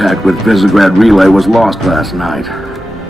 Contact with Visegrad Relay was lost last night.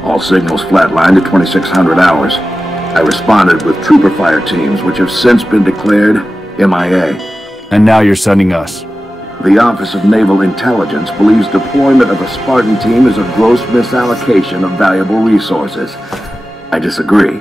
All signals flatlined at 2600 hours. I responded with trooper fire teams, which have since been declared MIA. And now you're sending us. The Office of Naval Intelligence believes deployment of a Spartan team is a gross misallocation of valuable resources. I disagree.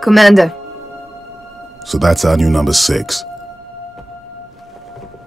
Commander, So that's our new number six.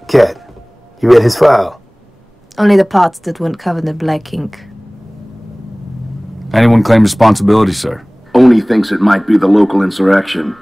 Kat, you read his file? Only the parts that weren't covered in black ink. Anyone claim responsibility, sir? ONI thinks it might be the local insurrection.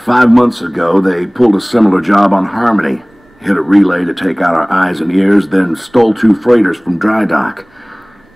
Five months ago, they pulled a similar job on Harmony. Hit a relay to take out our eyes and ears, then stole two freighters from dry dock.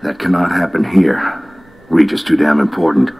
That cannot happen here. Reach is too damn important.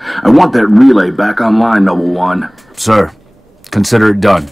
I want that relay back online, Noble One. Sir, consider it done.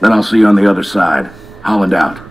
Then I'll see you on the other side. Holland out.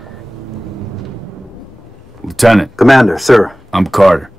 Lieutenant, Commander, sir. I'm Carter,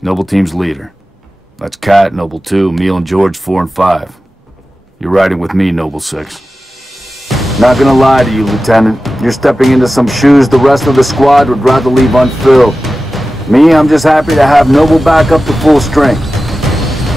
Noble Team's leader. That's Kat, Noble 2, Emile and George 4 and 5. You're riding with me, Noble 6. Not gonna lie to you, Lieutenant. You're stepping into some shoes the rest of the squad would rather leave unfilled. Me, I'm just happy to have Noble back up to full strength.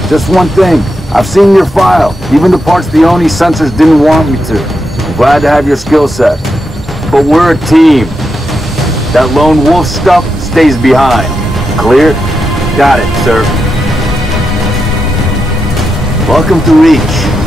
Just one thing, I've seen your file, even the parts the ONI censors didn't want me to. I'm glad to have your skill set. But we're a team. That lone wolf stuff stays behind. Clear? Got it, sir. Welcome to Reach.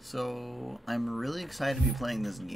So I'm really excited to be playing this game.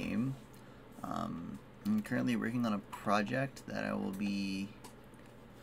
I'm currently working on a project that I will be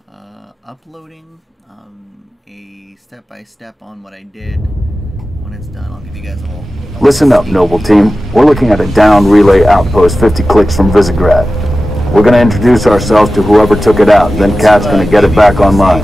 uh, uploading um, a step by step on what I did. When it's done, I'll give you guys a little. Listen up, Noble. Team. We're looking at a down relay outpost 50 clicks from Visegrad. We're gonna introduce ourselves to whoever took it out, then Kat's gonna get it back online.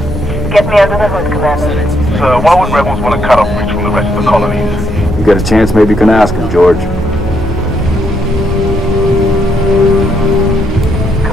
Get me under the hood, Commander. So why would rebels want to cut off reach from the rest of the colonies? You get a chance, maybe you can ask him, George.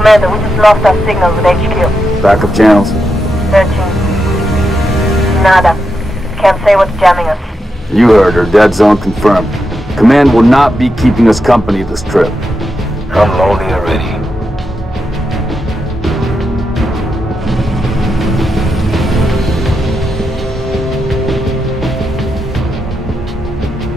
Commander, we just lost our signal with HQ. Backup channels. Searching. Nada. Can't say what's jamming us. You heard her. Dead zone confirmed. Command will not be keeping us company this trip. I'm lonely already.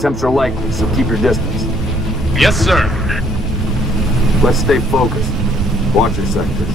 Attempts are likely, so keep your distance. Yes, sir. Let's stay focused. Watch your sectors.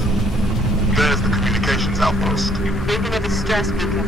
There's the communications outpost. Reading a distress beacon.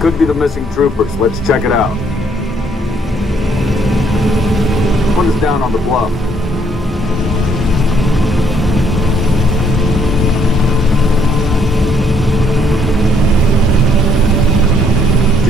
Could be the missing troopers. Let's check it out. One is down on the bluff.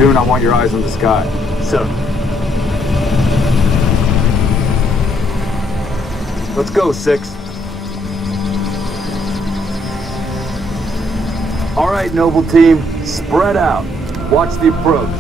Jun, I want your eyes on the sky. Sir. Let's go, Six. All right, Noble Team, spread out. Watch the approach.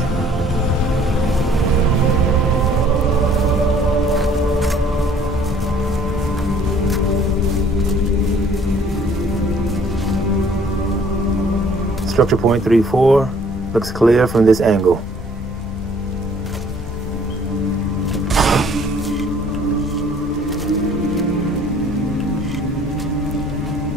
Structure point three four looks clear from this angle.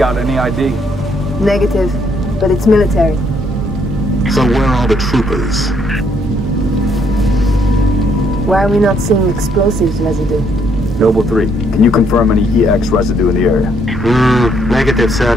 Make out any ID? Negative, but it's military. So where are the troopers? Why are we not seeing explosives, Residue? Noble 3, can you confirm any EX residue in the area? Hmm, negative, sir.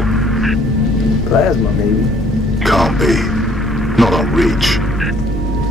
Plasma, maybe. Can't be. Not on Reach.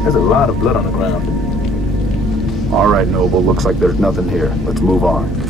There's a lot of blood on the ground. All right, Noble, looks like there's nothing here. Let's move on.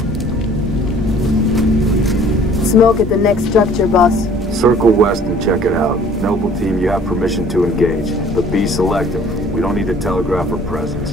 Smoke at the next structure, boss. Circle west and check it out. Noble team, you have permission to engage, but be selective. We don't need to telegraph our presence.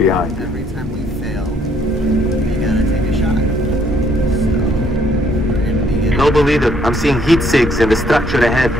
Behind you. every time we fail, we gotta take a shot. So we're gonna be. Noble leader, I'm seeing heat sigs in the structure ahead.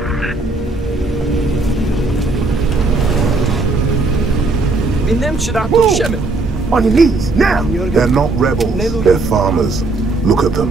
On your knees, now! They're not rebels. They're farmers. Look at them.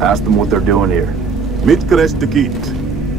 Ask them what they're doing here. mit Mitkerestikit.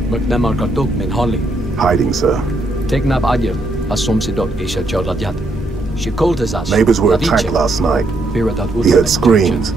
McNamar katuk min Holly. Hiding, sir. Teknab Ayer, Asomsidot Isha Jordadyat. She called us as Neighbors were attacked last night. He heard screams.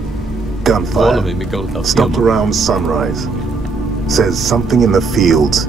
Gunfire. Stopped around sunrise. Says something in the fields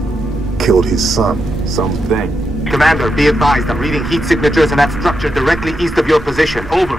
killed his son. Something. Commander, be advised, I'm reading heat signatures in that structure directly east of your position. Over.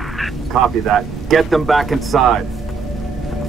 Copy that. Get them back inside.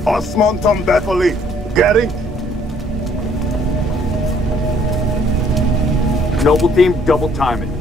Osman Tom Bethely. Getting? Noble team, double time it.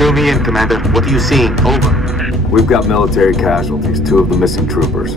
Fill me in, Commander. What are you seeing? Over. We've got military casualties, two of the missing troopers.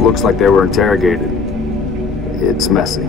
Looks like they were interrogated. It's messy.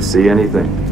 see watch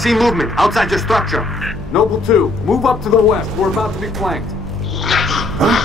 see movement outside your structure. Noble 2, move up to the west. We're about to be flanked.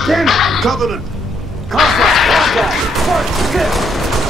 Damn it! Covenant!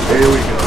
Here we go.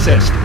Assist.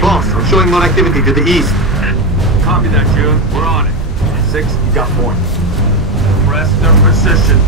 Boss, I'm showing more activity to the east. Copy that, Jun. We're on it. Six, you got point. Press their position.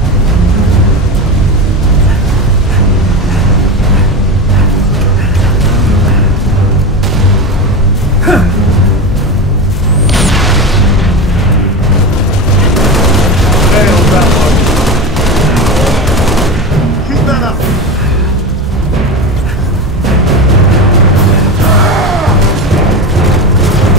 Nailed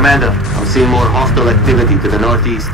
Commander, I'm seeing more hostile activity to the northeast.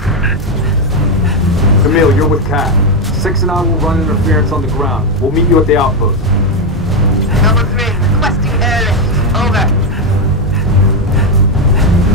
Camille, you're with Kat. Six and I will run interference on the ground. We'll meet you at the outpost. Number three, requesting airlift. Over.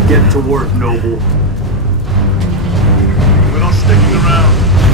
Get to work, Noble. We're not sticking around.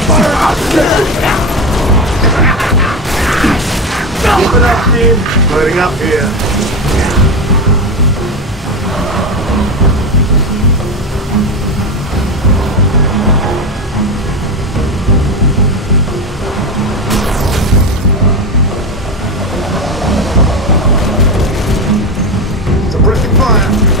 Suppressing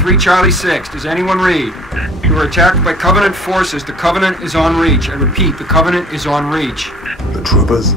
3 Charlie 6. Does anyone read? We were attacked by Covenant forces. The Covenant is on reach. I repeat, the Covenant is on reach. The troopers?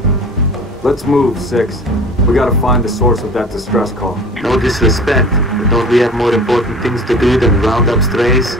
Let's move, Six. We gotta find the source of that distress call. No disrespect, but don't we have more important things to do than round up strays?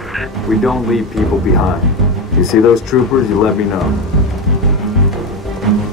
We don't leave people behind. You see those troopers, you let me know.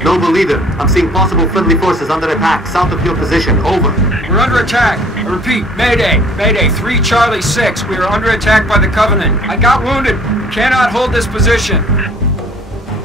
Noble leader, I'm seeing possible friendly forces under attack south of your position. Over. We're under attack. I repeat, Mayday, Mayday, 3 Charlie 6. We are under attack by the Covenant. I got wounded. Cannot hold this position.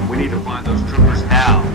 We need to find those troopers now.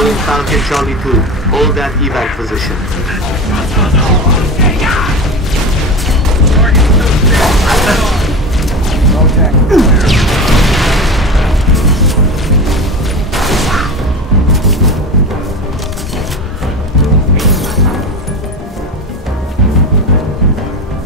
Recalling Falcon Charlie 2. Hold that evac position.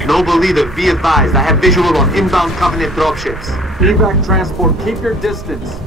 Noble leader, be advised. I have visual on inbound Covenant dropships. Evac transport, keep your distance.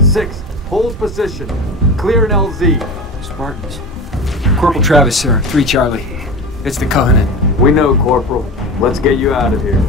Six, hold position. Clear an LZ. Spartans. Corporal Travis, sir. Three Charlie. It's the Covenant. We know, Corporal. Let's get you out of here.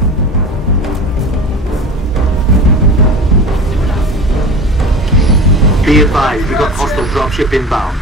Be advised, we got hostile dropship inbound.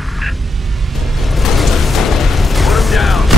Put him down.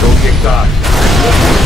Don't get caught.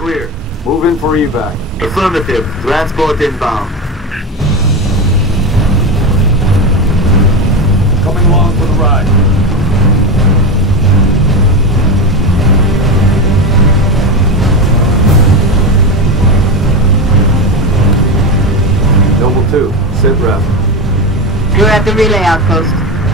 Clear. Move in for evac. Affirmative. Transport inbound. Coming along for the ride. Noble 2, sit rep. You're at the relay outpost.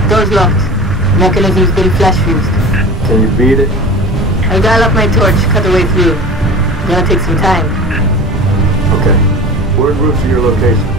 Doors locked. Mechanism's been flash fused. Can you beat it? I'll dial up my torch, cut the way through. Gonna take some time. Okay. We're en route to your location.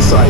Sorry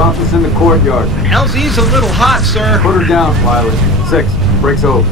Drop us in the courtyard. LZ's a little hot, sir. Put her down, pilot. Six, breaks over.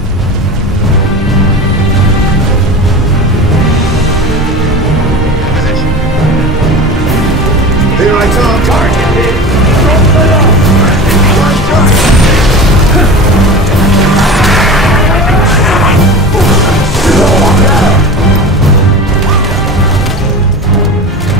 Here I come. Target hit.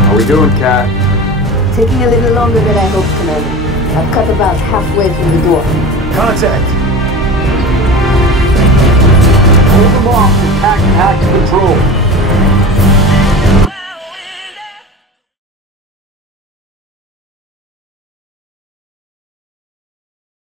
How we doing, Kat? Taking a little longer than I hoped, Commander. I've cut about halfway through the door. Contact! Move them off and pack, pack control.